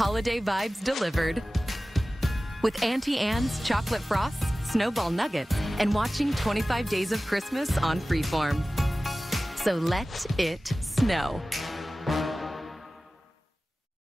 holiday vibes delivered. With Auntie Anne's chocolate frosts, snowball nuggets, and watching 25 Days of Christmas on Freeform. So let it snow.